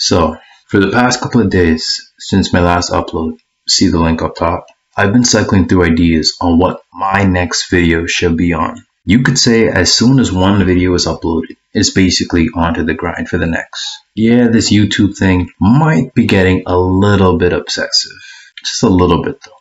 So, for the past couple of days since my last upload, see the link up top, I've been cycling through ideas on what my next video should be on. You could say as soon as one video is uploaded, it's basically onto the grind for the next. Yeah, this YouTube thing might be getting a little bit obsessive. Just a little bit though.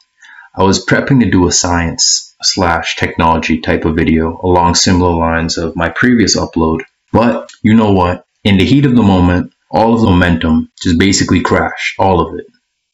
I was prepping to do a science slash technology type of video along similar lines of my previous upload, but you know what? In the heat of the moment, all of the momentum just basically crashed, all of it.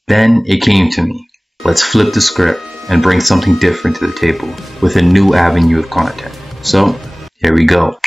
Then it came to me. Let's flip the script and bring something different to the table with a new avenue of content. So, here we go.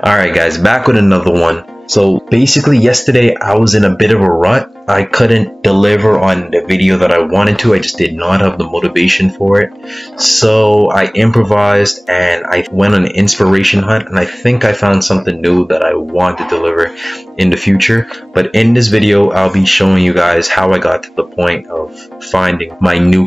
Alright guys, back with another one. So basically yesterday I was in a bit of a rut. I couldn't deliver on the video that I wanted to. I just did not have the motivation for it. So I improvised and I went on an inspiration hunt and I think I found something new that I want to deliver in the future. But in this video I'll be showing you guys how I got to the point of finding my new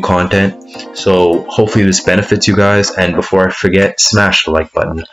content. So hopefully this benefits you guys and before I forget smash the like button.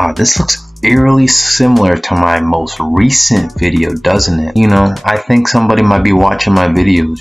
Ah, this looks eerily similar to my most recent video, doesn't it? You know, I think somebody might be watching my videos.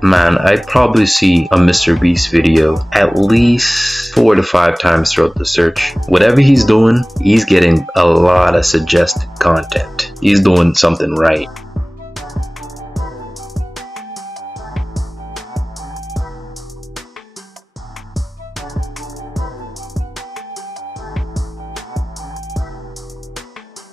Man, I probably see a Mr. Beast video at least four to five times throughout the search. Whatever he's doing, he's getting a lot of suggested content. He's doing something right.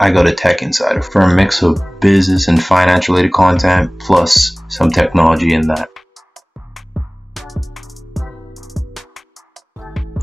I go to Tech Insider for a mix of business and finance related content plus some technology in that.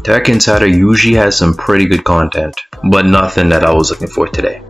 Tech Insider usually has some pretty good content, but nothing that I was looking for today.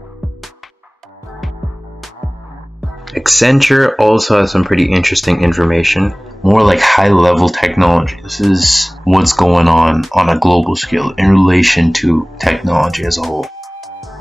Accenture also has some pretty interesting information, more like high level technology. This is what's going on on a global scale in relation to technology as a whole.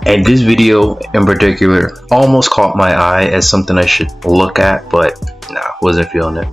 And this video in particular almost caught my eye as something I should look at, but nah, wasn't feeling it.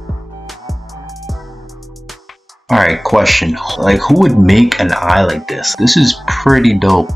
Alright, question. Like, who would make an eye like this? This is pretty dope.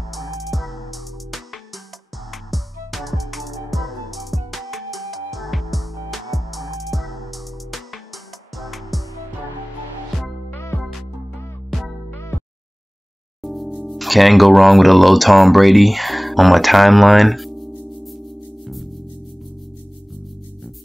Can't go wrong with a low Tom Brady on my timeline.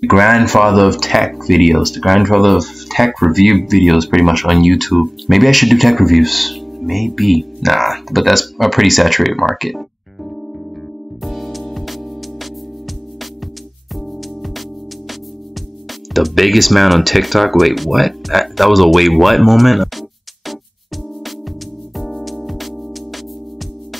The grandfather of tech videos, the grandfather of tech review videos pretty much on YouTube. Maybe I should do tech reviews. Maybe. Nah, but that's a pretty saturated market. The biggest man on TikTok? Wait, what? That, was a wait, what moment?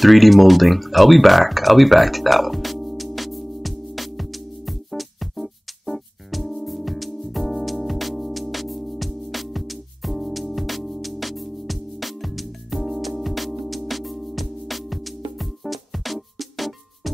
3D molding. I'll be back. I'll be back to that one.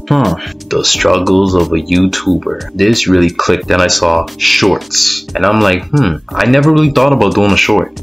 Huh. The struggles of a YouTuber. This really clicked and I saw shorts. And I'm like, hmm, I never really thought about doing a short.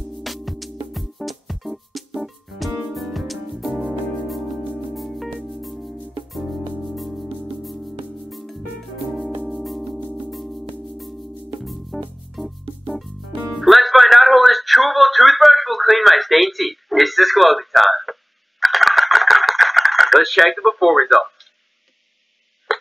Let's check the before results.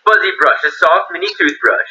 Fuzzy brush, a soft mini toothbrush.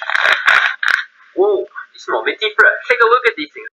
Ooh, small minty brush. Take a look at these things.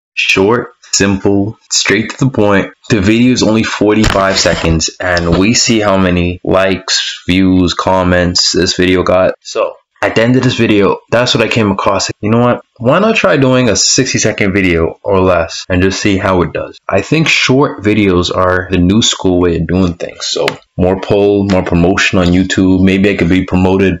Short, simple, straight to the point. The video is only 45 seconds and we see how many likes, views, comments this video got. So, at the end of this video, that's what I came across. You know what? Why not try doing a 60 second video or less and just see how it does? I think short videos are the new school way of doing things. So more pull, more promotion on YouTube. Maybe I could be promoted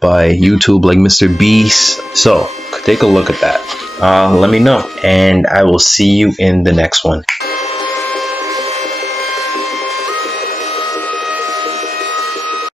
by YouTube like Mr. Beast. So take a look at that. Uh, let me know and I will see you in the next one.